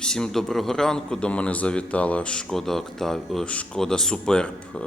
Всім доброго ранку. До мене завітала Шкода, Октав... е, Шкода Superb е,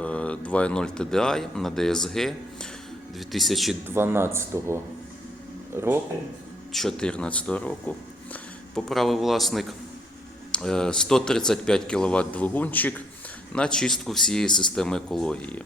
2.0 TDI на DSG 2012 року, 2014 року. Поправив власник Е, 135 кВт двигунчик на чистку всієї системи екології.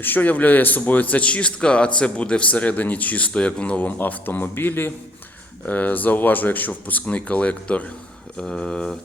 Що являє собою ця чистка? А це буде всередині чисто, як в новому автомобілі. Е, Зауважу, якщо впускний колектор, е,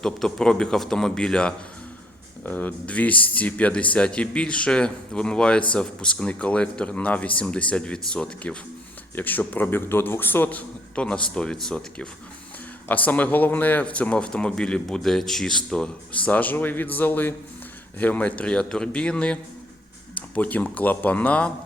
тобто пробіг автомобіля е, 250 і більше, вимивається впускний колектор на 80%. Якщо пробіг до 200, то на 100%. А саме головне в цьому автомобілі буде чисто сажевий від золи, геометрія турбіни, потім клапана,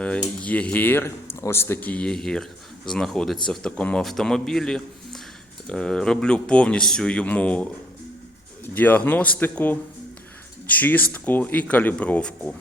е, єгір. Ось такий єгір знаходиться в такому автомобілі. Е, Роблю повністю йому діагностику, чистку і калібровку.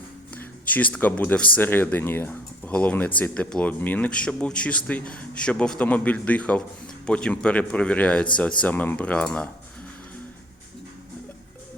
Чистка буде всередині, головне цей теплообмінник, щоб був чистий, щоб автомобіль дихав. Потім перепровіряється оця мембрана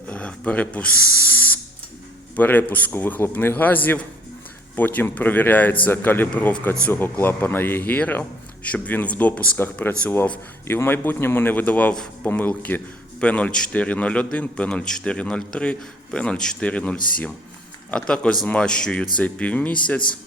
е, перепуск, перепуску вихлопних газів. Потім перевіряється калібровка цього клапана Єгера, щоб він в допусках працював і в майбутньому не видавав помилки P0401, P0403, P0407. А також змащую цей півмісяць.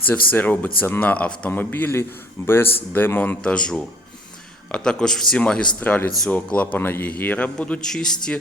Це все робиться на автомобілі без демонтажу. А також всі магістралі цього клапана Єгера будуть чисті,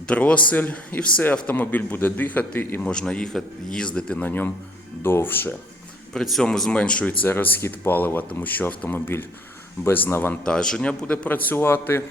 дросель, і все, автомобіль буде дихати і можна їхати, їздити на ньому довше. При цьому зменшується розхід палива, тому що автомобіль без навантаження буде працювати.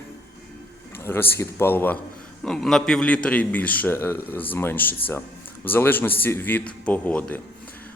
Розхід палива ну, на півлітри і більше е, зменшиться, в залежності від погоди.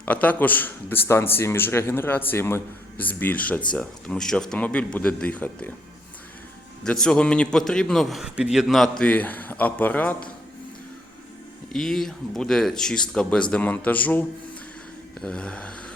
А також дистанції між регенераціями збільшаться, тому що автомобіль буде дихати. Для цього мені потрібно під'єднати апарат і буде чистка без демонтажу.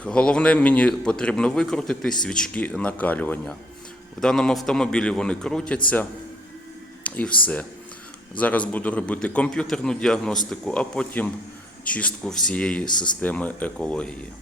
Головне, мені потрібно викрутити свічки накалювання. В даному автомобілі вони крутяться і все. Зараз буду робити комп'ютерну діагностику, а потім чистку всієї системи екології.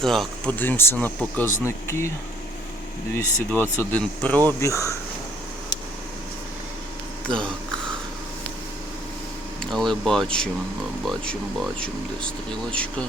Так, подивимося на показники. 221 пробіг. Так. Але бачимо, бачимо, бачимо, де стрілочка.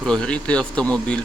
Прогрітий автомобіль,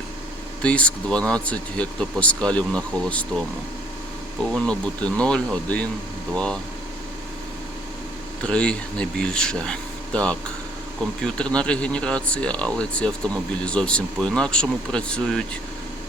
тиск 12 гектопаскалів на холостому. Повинно бути 0, 1, 2, 3, не більше. Так, комп'ютерна регенерація, але ці автомобілі зовсім по-інакшому працюють,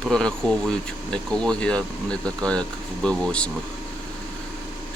прораховують. Екологія не така, як в Б8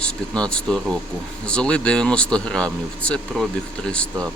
з 15-го року. Зали 90 грамів. Це пробіг 300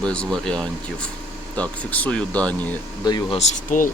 без варіантів. Так, фіксую дані, даю газ в пол.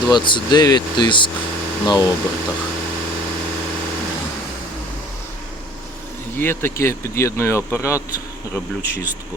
Двадцять дев'ять тиск на обертах. Є таке, під'єдную апарат, роблю чистку.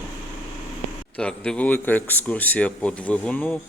Так, невелика екскурсія по двигуну.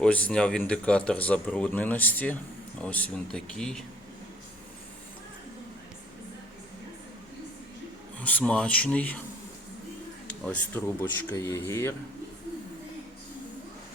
Ось зняв індикатор забрудненості. Ось він такий. Смачний. Ось трубочка Єгір.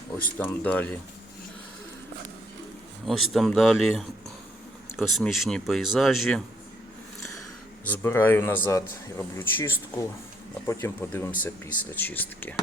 Ось там далі. Ось там далі космічні пейзажі. Збираю назад і роблю чистку, а потім подивимося після чистки.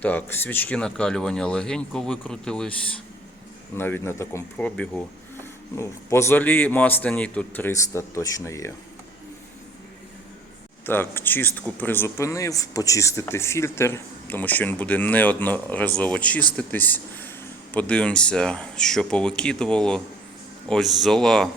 Так, свічки накалювання легенько викрутились, навіть на такому пробігу. Ну, по золі масляній тут 300 точно є. Так, чистку призупинив, почистити фільтр, тому що він буде неодноразово чиститись. Подивимося, що повикидувало. Ось зола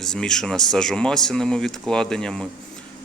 змішана з сажомасяними відкладеннями.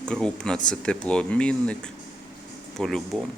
Крупна це теплообмінник. По-любому.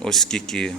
Ось скільки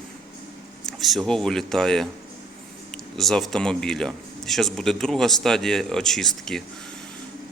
всього вилітає з автомобіля. Зараз буде друга стадія очистки.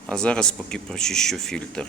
А зараз поки прочищу фільтр.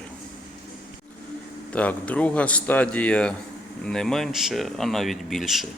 Так, друга стадія не менше, а навіть більше.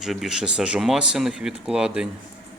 Вже більше сажомасяних відкладень,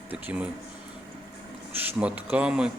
такими шматками.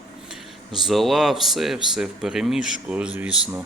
Зола, все, все в переміжку, звісно.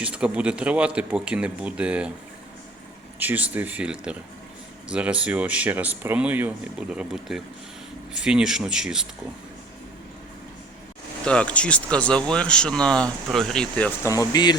Чистка буде тривати, поки не буде чистий фільтр. Зараз його ще раз промию і буду робити фінішну чистку. Так, чистка завершена, прогрітий автомобіль.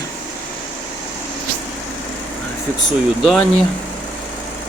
Фіксую дані.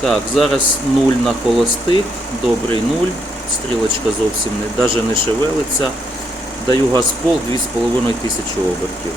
Так, зараз 0 на холостих, добрий 0. Стрілочка зовсім не, навіть не шевелиться. Даю газ пол 2,5 тисячі обертів.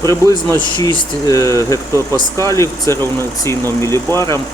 Приблизно 6 е, гектопаскалів, це равноцінно мілібарам.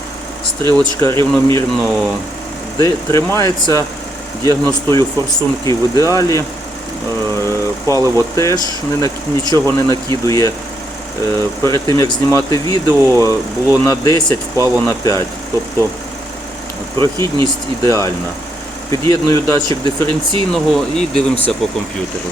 Стрілочка рівномірно тримається. Діагностую форсунки в ідеалі. Е, Паливо теж нічого не накидує. Е, Перед тим як знімати відео, було на 10, впало на 5. Тобто прохідність ідеальна. Під'єдную датчик диференційного і дивимося по комп'ютеру.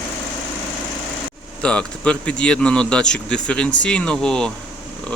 Так, тепер під'єднано датчик диференційного.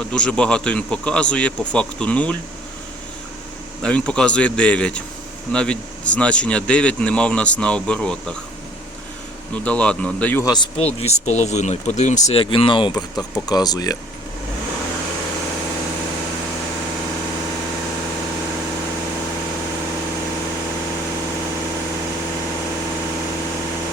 Е, Дуже багато він показує, по факту 0. А він показує 9. Навіть значення 9 нема в нас на оборотах. Ну да ладно, даю газ пол 2,5. Подивимося, як він на обертах показує.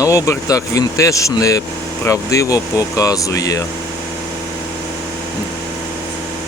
На обертах він теж неправдиво показує.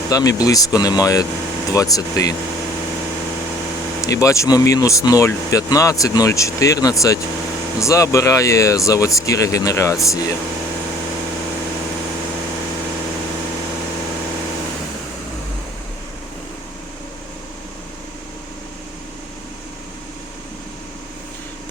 Там і близько немає 20. І бачимо мінус 0,15, 0,14. Забирає заводські регенерації.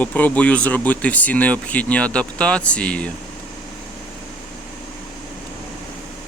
Попробую зробити всі необхідні адаптації.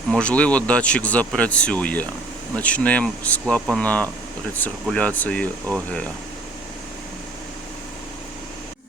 Можливо, датчик запрацює. Почнемо з клапана рециркуляції ОГ.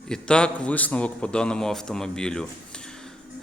І так, висновок по даному автомобілю.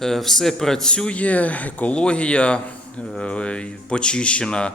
Е, Все працює, екологія е, почищена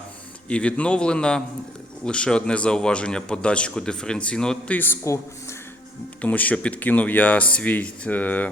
і відновлена. Лише одне зауваження по датчику диференційного тиску, тому що підкинув я свій е,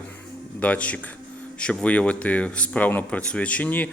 датчик, щоб виявити, справно працює чи ні,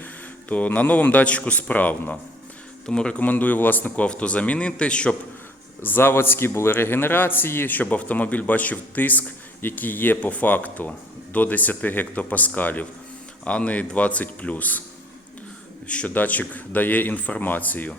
то на новому датчику справно. Тому рекомендую власнику авто замінити, щоб заводські були регенерації, щоб автомобіль бачив тиск, який є по факту до 10 гектопаскалів, а не 20 що датчик дає інформацію.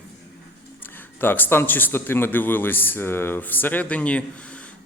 Так, стан чистоти ми дивились е, всередині.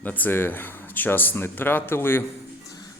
На це час не тратили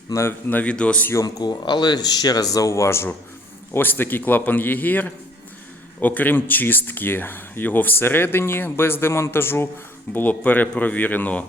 на, на відеосйомку, але ще раз зауважу: ось такий клапан Єгір. Окрім чистки його всередині без демонтажу, було перепровірено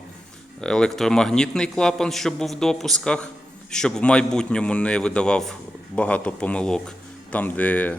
електромагнітний клапан, щоб був в допусках, щоб в майбутньому не видавав багато помилок там, де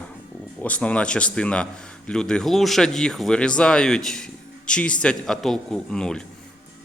основна частина люди глушать їх, вирізають, чистять, а толку нуль.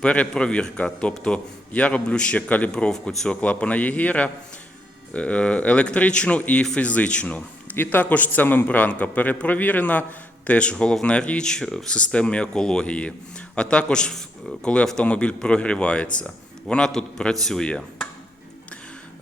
Перепровірка. Тобто я роблю ще калібровку цього клапана Єгера е, електричну і фізичну. І також ця мембранка перепровірена, теж головна річ в системі екології. А також коли автомобіль прогрівається, вона тут працює.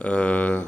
Е,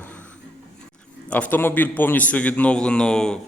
Автомобіль повністю відновлено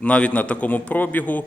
навіть на такому пробігу,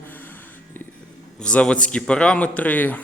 в заводські параметри.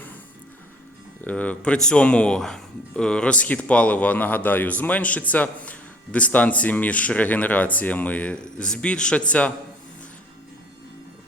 Е, При цьому е, розхід палива, нагадаю, зменшиться, дистанції між регенераціями збільшаться.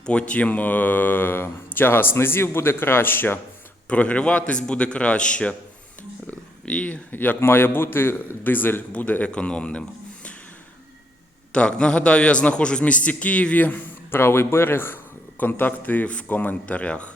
Потім е, тяга снизів буде краща, прогріватись буде краще. І, як має бути, дизель буде економним. Так, нагадаю, я знаходжусь в місті Києві, правий берег, Контакти в коментарях.